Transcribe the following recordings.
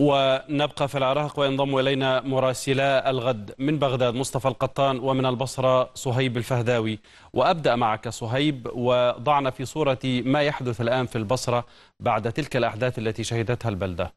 ونبقى في العراق وينضم إلينا مراسلا الغد من بغداد مصطفى القطان ومن البصرة صهيب الفهداوي. وأبدأ معك صهيب وضعنا في صورة ما يحدث الآن في البصرة بعد تلك الأحداث التي شهدتها البلدة.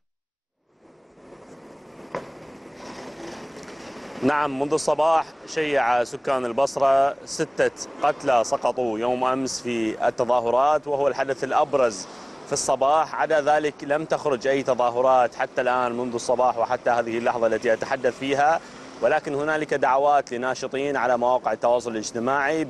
نعم منذ الصباح شيع سكان البصرة ستة قتلى سقطوا يوم أمس في التظاهرات وهو الحدث الأبرز في الصباح. عدا ذلك لم تخرج أي تظاهرات حتى الآن منذ الصباح وحتى هذه اللحظة التي أتحدث فيها. ولكن هنالك دعوات لناشطين على مواقع التواصل الاجتماعي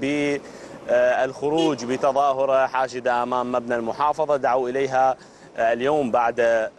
بالخروج بتظاهرة حاشدة أمام مبنى المحافظة. دعوا إليها اليوم بعد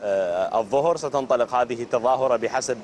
الظهر. ستنطلق هذه التظاهرة بحسب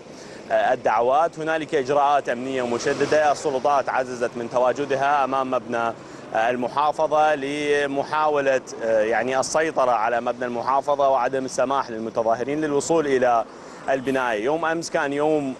الدعوات. هنالك إجراءات أمنية مشددة. السلطات عززت من تواجدها أمام مبنى المحافظة لمحاولة يعني السيطرة على مبنى المحافظة وعدم السماح للمتظاهرين للوصول إلى البناية يوم أمس كان يوم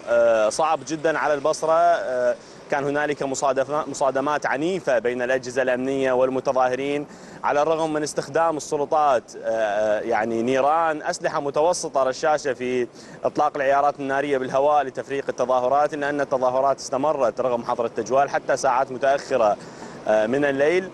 صعب جدا على البصرة. كان هنالك مصادمات عنيفة بين الأجهزة الأمنية والمتظاهرين. على الرغم من استخدام السلطات يعني نيران أسلحة متوسطة رشاشة في إطلاق العيارات النارية بالهواء لتفريق التظاهرات إلا أن التظاهرات استمرت رغم حظر التجوال حتى ساعات متأخرة. من الليل.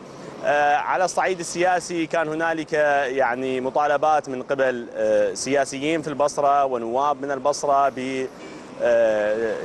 على الصعيد السياسي كان هنالك يعني مطالبات من قبل سياسيين في البصرة ونواب من البصرة ب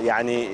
يعني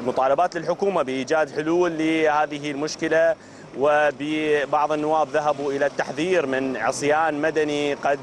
المطالبات للحكومة بإيجاد حلول لهذه المشكلة وبعض النواب ذهبوا إلى التحذير من عصيان مدني قد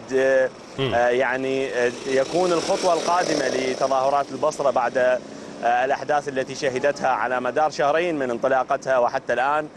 يعني يكون الخطوة القادمة لتظاهرات البصرة بعد الأحداث التي شهدتها على مدار شهرين من انطلاقتها وحتى الآن.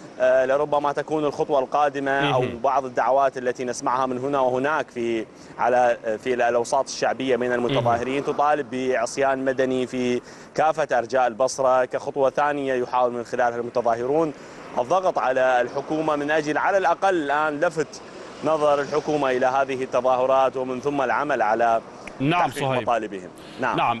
لربما تكون الخطوة القادمة أو بعض الدعوات التي نسمعها من هنا وهناك في على في الأوساط الشعبية من المتظاهرين. تطالب بعصيان مدني في كافة أرجاء البصرة كخطوة ثانية يحاول من خلالها المتظاهرون الضغط على الحكومة من أجل على الأقل الآن لفت نظر الحكومة إلى هذه التظاهرات ومن ثم العمل على نعم صهيب. مطالبهم. نعم. نعم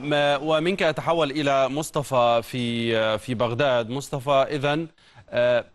ومنك أتحول إلى مصطفى في في بغداد. مصطفى إذا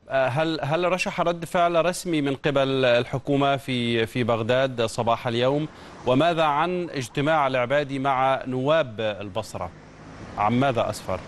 هل هل رشح رد فعل رسمي من قبل الحكومة في في بغداد صباح اليوم؟ وماذا عن اجتماع العبادي مع نواب البصرة؟ عن ماذا أسفر؟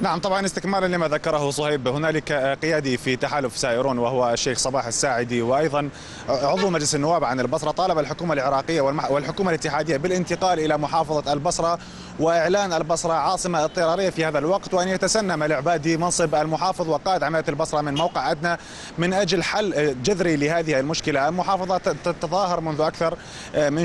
نعم طبعا استكمالا لما ذكره صهيب هنالك قيادي في تحالف سائرون وهو الشيخ صباح الساعدي. وأيضا عضو مجلس النواب عن البصرة طالب الحكومة العراقية والحكومة الاتحادية بالانتقال إلى محافظة البصرة. وإعلان البصرة عاصمة اضطراريه في هذا الوقت وأن يتسنم العبادي منصب المحافظ وقائد عملية البصرة من موقع أدنى من أجل حل جذري لهذه المشكلة، المحافظة تتظاهر منذ أكثر من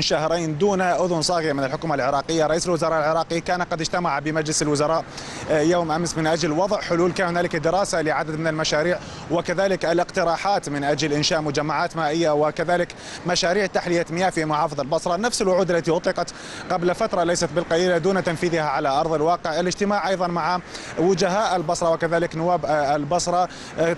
شهرين دون أذن صاغية من الحكومة العراقية، رئيس الوزراء العراقي كان قد اجتمع بمجلس الوزراء يوم أمس من أجل وضع حلول، كان هنالك دراسة لعدد من المشاريع وكذلك الاقتراحات من أجل إنشاء مجمعات مائية وكذلك مشاريع تحلية مياه في محافظة البصرة، نفس الوعود التي أطلقت قبل فترة ليست بالقليلة دون تنفيذها على أرض الواقع، الاجتماع أيضا مع وجهاء البصرة وكذلك نواب البصرة.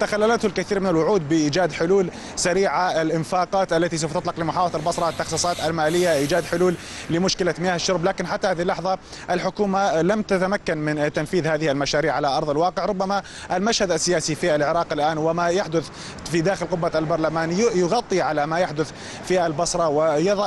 تخللته الكثير من الوعود بإيجاد حلول سريعة، الإنفاقات التي سوف تطلق لمحافظه البصرة، التخصيصات المالية، إيجاد حلول لمشكلة مياه الشرب، لكن حتى هذه اللحظة الحكومة لم تتمكن من تنفيذ هذه المشاريع على أرض الواقع، ربما المشهد السياسي في العراق الآن وما يحدث في داخل قبة البرلمان يغطي على ما يحدث في البصرة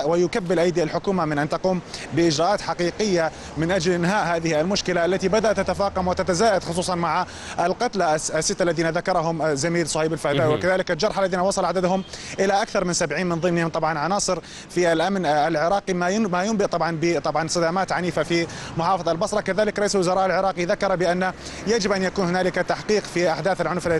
ويكبل ايدي الحكومة من أن تقوم بإجراءات حقيقية من أجل إنهاء هذه المشكلة التي بدأت تتفاقم وتتزايد خصوصا مع القتلى الستة الذين ذكرهم زميل صهيب الفهداوي وكذلك الجرحى الذين وصل عددهم إلى أكثر من 70 من ضمنهم طبعا عناصر في الأمن العراقي ما ما ينبئ طبعا بطبعا صدامات عنيفة في محافظه البصرة. كذلك رئيس الوزراء العراقي ذكر بأن يجب أن يكون هنالك تحقيق في أحداث العنف التي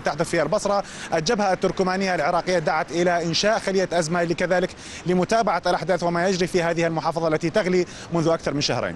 تحدث في البصرة. الجبهة التركمانية العراقية دعت إلى إنشاء خلية أزمة لكذلك لمتابعة الأحداث وما يجري في هذه المحافظة التي تغلي منذ أكثر من شهرين.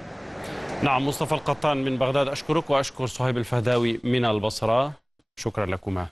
نعم مصطفى القطان من بغداد أشكرك وأشكر صهيب الفهداوي من البصرة. شكرا لكما.